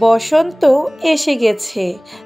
বসন্ত এসে গেছে।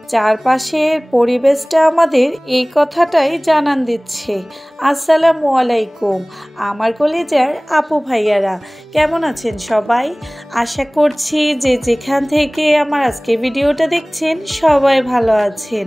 চারপাশের পরিবেশটা আমাদের এই কথাটাই জানান দিচ্ছে। আসসালামু আলাইকুম। আমার কলেজার আপু ভাইয়ারা, কেমন আছেন সবাই? আশা করছি যে যেখান থেকে আমার আজকে ভিডিওটা দেখছেন সবাই ভালো আছেন।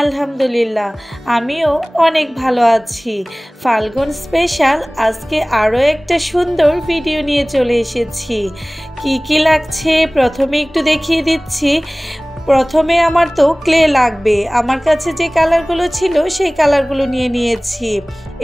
আলহামদুলিল্লাহ, আমিও অনেক ভালো আছি। ফাল্গুন স্পেশাল আজকে আরও একটা সুন্দর ভিডিও নিয়ে চলে এসেছি। কি কি লাগছে? প্রথমে একটু দেখিয়ে দিচ্ছি। প্রথমে আমার তো ক্লে লাগবে। আমার কাছে যে কালারগুলো ছিল, সেই কালারগুলো নিয়ে নিয়েছি।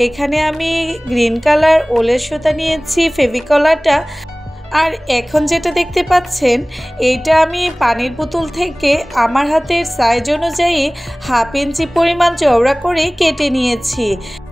এখানে আমি গ্রিন কালার ওলের সুতা নিয়েছি ফেভিকলারটা আর এখন যেটা দেখতে পাচ্ছেন এটা আমি পানির বোতল থেকে আমার হাতের সাইজ অনুযায়ী হাফ ইঞ্চি পরিমাণ চওড়া করে কেটে নিয়েছি।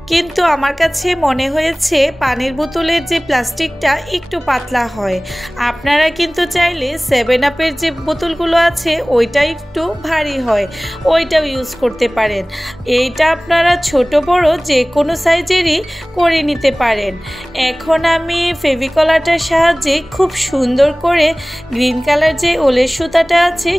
কিন্তু আমার কাছে মনে হয়েছে পানির বোতলের যে প্লাস্টিকটা একটু পাতলা হয়। আপনারা কিন্তু চাইলে সেভেন আপের যে বোতলগুলো আছে, ওইটা একটু ভারী হয়। ওইটাও ইউজ করতে পারেন। এইটা আপনারা ছোট, বড় যে কোনো সাইজেরই করে নিতে পারেন। এখন আমি ফেভিকলাটার সাহায্যে খুব সুন্দর করে গ্রিন কালার যে ওলের সুতাটা আছে,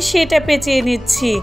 সেটা পেঁচিয়ে নিচ্ছি।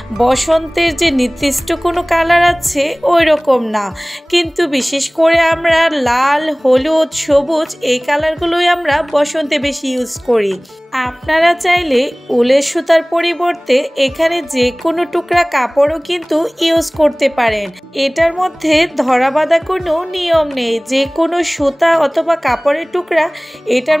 বসন্তের যে নির্দিষ্ট কোনো কালার আছে ওই রকম না। কিন্তু কিন্তু বিশেষ করে আমরা লাল, হলুদ, সবুজ এই কালারগুলোই আমরা বসন্তে বেশি ইউজ করি। আপনারা চাইলে উলের সুতার পরিবর্তে এখানে যে কোনো টুকরা কাপড়ও কিন্তু ইউজ করতে পারেন। এটার মধ্যে ধরা বাঁধা কোনো নিয়ম নেই। যে কোনো সুতা অথবা কাপড়ের টুকরা এটার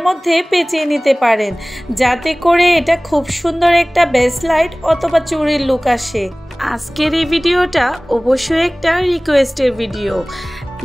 মধ্যে পেঁচিয়ে নিতে পারেন। যাতে করে এটা খুব সুন্দর একটা বেসলাইট অথবা চুরির লুক আসে। আজকের এই ভিডিওটা অবশ্যই একটা রিকোয়েস্টের ভিডিও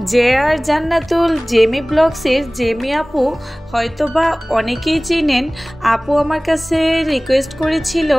জে আর জান্নাতুল জেমি ব্লগসের জেমি আপু হয়তোবা অনেকেই চিনেন। আপু আমার কাছে রিকোয়েস্ট করেছিল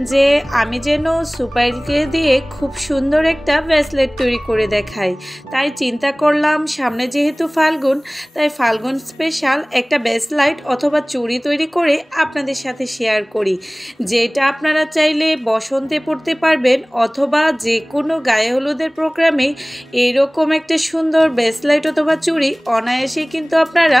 যে আমি যেন সুপারকে দিয়ে খুব সুন্দর একটা ব্রেসলেট তৈরি করে দেখাই। তাই চিন্তা করলাম সামনে যেহেতু ফাল্গুন, তাই ফাল্গুন স্পেশাল একটা ব্রেসলাইট অথবা চুড়ি তৈরি করে আপনাদের সাথে শেয়ার করি। যেটা আপনারা চাইলে বসন্তে পড়তে পারবেন অথবা যে কোনো গায়ে হলুদের প্রোগ্রামে এরকম একটা সুন্দর ব্রেসলাইট অথবা চুড়ি অনায়াসেই কিন্তু আপনারা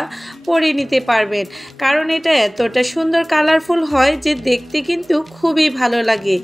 পরে নিতে পারবেন। কারণ এটা এতটা সুন্দর কালারফুল হয় যে দেখতে কিন্তু খুবই ভালো লাগে।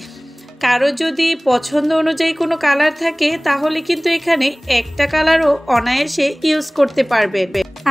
কারও যদি পছন্দ অনুযায়ী কোনো কালার থাকে তাহলে কিন্তু এখানে একটা কালারও অনায়াসে ইউজ করতে পারবে।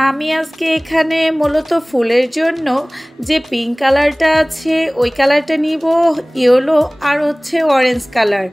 আমি আজকে এখানে মূলত ফুলের জন্য যে পিঙ্ক কালারটা আছে, ওই কালারটা নিব ইয়েলো আর হচ্ছে অরেঞ্জ কালার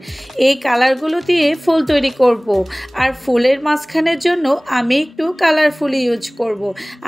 এই কালারগুলো দিয়ে ফুল তৈরি করব। আর ফুলের মাঝখানের জন্য আমি একটু কালারফুল ইউজ করব।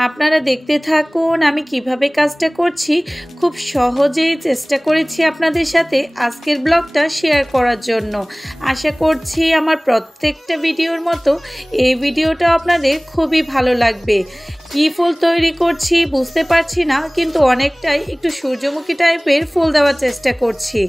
আপনারা দেখতে থাকুন আমি কীভাবে কাজটা করছি খুব সহজেই চেষ্টা করেছি আপনাদের সাথে আজকের ব্লগটা শেয়ার করার জন্য আশা করছি আমার প্রত্যেকটা ভিডিওর মতো এই ভিডিওটা আপনাদের খুবই ভালো লাগবে কি ফুল তৈরি করছি বুঝতে পারছি না, কিন্তু অনেকটাই একটু সূর্যমুখী টাইপের ফুল দেওয়ার চেষ্টা করছি।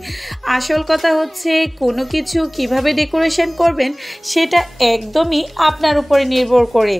আসল কথা হচ্ছে, কোনো কিছু কীভাবে ডেকোরেশন করবেন, সেটা একদমই আপনার উপরে নির্ভর করে।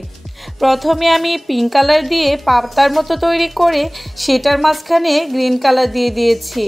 প্রথমে আমি পিঙ্ক কালার দিয়ে পাতার মতো তৈরি করে সেটার মাঝখানে গ্রিন কালার দিয়ে দিয়েছি।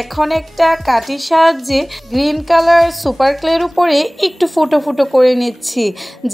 এখন একটা কাটির সাহায্যে গ্রিন কালার সুপার ক্লের উপরে একটু ফুটো ফুটো করে নিচ্ছি,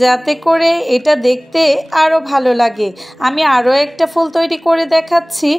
যাতে করে এটা দেখতে আরও ভালো লাগে। আমি আরও একটা ফুল তৈরি করে দেখাচ্ছি,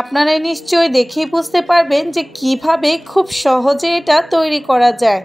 আপনারা নিশ্চয়ই দেখেই বুঝতে পারবেন যে কীভাবে খুব সহজে এটা তৈরি করা যায়।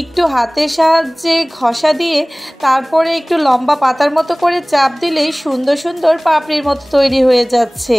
একটু হাতের সাহায্যে ঘষা দিয়ে তারপরে একটু লম্বা পাতার মতো করে চাপ দিলেই সুন্দর সুন্দর পাপড়ির মতো তৈরি হয়ে যাচ্ছে।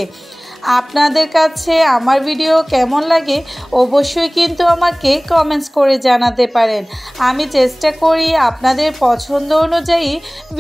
আপনাদের কাছে আমার ভিডিও কেমন লাগে অবশ্যই কিন্তু আমাকে কমেন্টস করে জানাতে পারেন। আমি চেষ্টা করি আপনাদের পছন্দ অনুযায়ী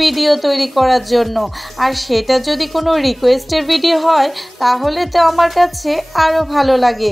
ভিডিও তৈরি করার জন্য। আর সেটা যদি কোনো রিকোয়েস্টের ভিডিও হয়, তাহলে তো আমার কাছে আরও ভালো লাগে।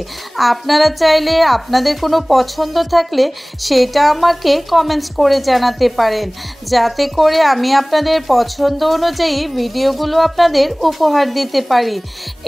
আপনারা চাইলে আপনাদের কোনো পছন্দ থাকলে সেটা আমাকে কমেন্টস করে জানাতে পারেন। যাতে করে আমি আপনাদের পছন্দ অনুযায়ী ভিডিওগুলো আপনাদের উপহার দিতে পারি।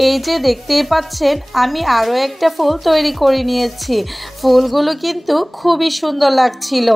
এই দেখতেই পাচ্ছেন আমি আরও একটা ফুল তৈরি করে নিয়েছি। ফুলগুলো কিন্তু খুবই সুন্দর লাগছিল।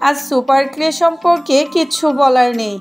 আর সুপার ক্লে সম্পর্কে কিচ্ছু বলার নেই।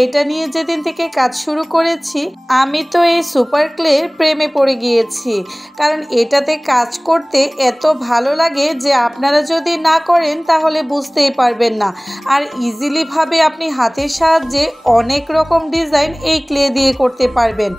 এটা নিয়ে যেদিন থেকে কাজ শুরু করেছি, আমি তো এই সুপার ক্লের প্রেমে পড়ে গিয়েছি। কারণ এটাতে কাজ করতে এত ভালো লাগে যে আপনারা যদি না করেন, তাহলে বুঝতেই পারবেন না। আর ইজিলিভাবে আপনি হাতের সাহায্যে অনেক রকম ডিজাইন এই ক্লে দিয়ে করতে পারবেন।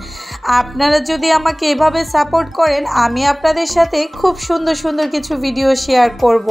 আপনারা যদি আমাকে এভাবে সাপোর্ট করেন, আমি আপনাদের সাথে খুব সুন্দর সুন্দর কিছু ভিডিও শেয়ার করব।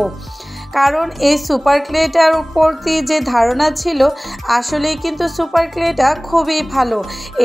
কারণ এই সুপার ক্লেটার প্রতি যে ধারণা ছিল, আসলেই কিন্তু সুপার ক্লেটা খুবই ভালো।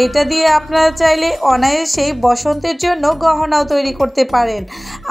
এটা দিয়ে আপনারা চাইলে অনায়াসেই বসন্তের জন্য গহনাও তৈরি করতে পারেন।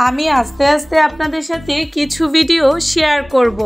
আমি আস্তে আস্তে আপনাদের সাথে কিছু ভিডিও শেয়ার করব।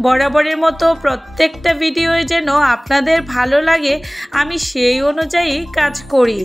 বরাবরের মতো প্রত্যেকটা ভিডিওয়ে যেন আপনাদের ভালো লাগে, আমি সেই অনুযায়ী কাজ করি।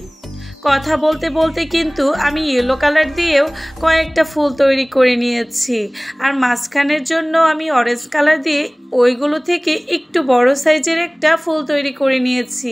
কথা বলতে বলতে কিন্তু আমি ইয়েলো কালার দিয়েও কয়েকটা ফুল তৈরি করে নিয়েছি। আর মাঝখানের জন্য আমি অরেঞ্জ কালার দিয়ে ওইগুলো থেকে একটু বড় সাইজের একটা ফুল তৈরি করে নিয়েছি।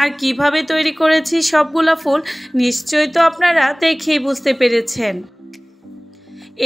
আর কীভাবে তৈরি করেছি সবগুলো ফুল নিশ্চয়ই তো আপনারা দেখেই বুঝতে পেরেছেন।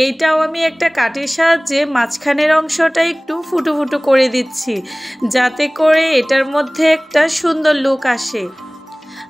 এইটাও আমি একটা কাঠের সাহায্যে মাঝখানের অংশটা একটু ফুটো ফুটো করে দিচ্ছি, যাতে করে এটার মধ্যে একটা সুন্দর লুক আসে।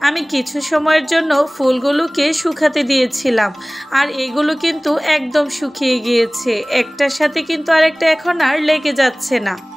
আমি কিছু সময়ের জন্য ফুলগুলোকে শুকাতে দিয়েছিলাম। আর এগুলো কিন্তু একদম শুকিয়ে গিয়েছে। একটার সাথে কিন্তু আরেকটা এখন আর লেগে যাচ্ছে না।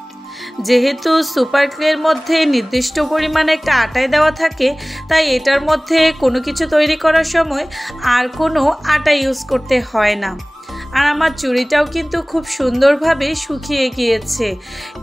যেহেতু সুপার ক্লের মধ্যে নির্দিষ্ট পরিমাণে একটা আটায় দেওয়া থাকে, তাই এটার মধ্যে কোনো কিছু তৈরি করার সময় আর কোনো আটা ইউজ করতে হয় না। আর আমার চুড়িটাও কিন্তু খুব সুন্দরভাবে শুকিয়ে গিয়েছে।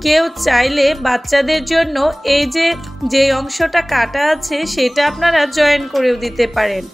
কেউ চাইলে বাচ্চাদের জন্য এই যে যে অংশটা কাটা আছে, সেটা আপনারা জয়েন করেও দিতে পারেন।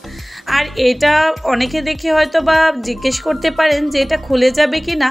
আর এটা অনেকে দেখে হয়তো বা জিজ্ঞেস করতে পারেন যে এটা খুলে যাবে কি না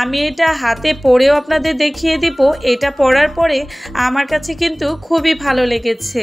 আমি এটা হাতে পরেও আপনাদের দেখিয়ে দিব। এটা পরার পরে আমার কাছে কিন্তু খুবই ভালো লেগেছে।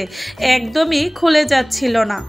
একদমই খুলে যাচ্ছিল না।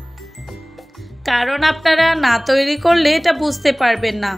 কারণ আপনারা না তৈরি করলে এটা বুঝতে পারবেন না।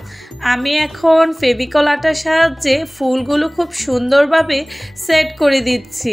আমি এখন ফেভিকল আটার সাহায্যে ফুলগুলো খুব সুন্দরভাবে সেট করে দিচ্ছি।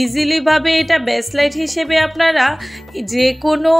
ইজিলিভাবে এটা ব্যাসলাইট হিসেবে আপনারা যে কোনো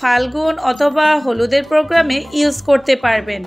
ফাল্গুন অথবা হলুদের প্রোগ্রামে ইউজ করতে পারবেন।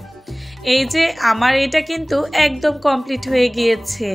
এই যে আমার এটা কিন্তু একদম কমপ্লিট হয়ে গিয়েছে।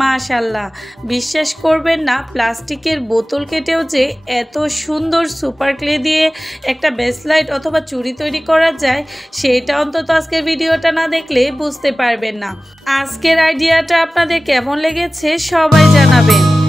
মাশাল্লাহ বিশ্বাস করবেন না, প্লাস্টিকের বোতল কেটেও যে এত সুন্দর সুপার ক্লে দিয়ে একটা বেসলাইট অথবা চুড়ি তৈরি করা যায়, সেটা অন্তত আজকের ভিডিওটা না দেখলে বুঝতে পারবেন না। আজকের আইডিয়াটা আপনাদের কেমন লেগেছে সবাই জানাবেন।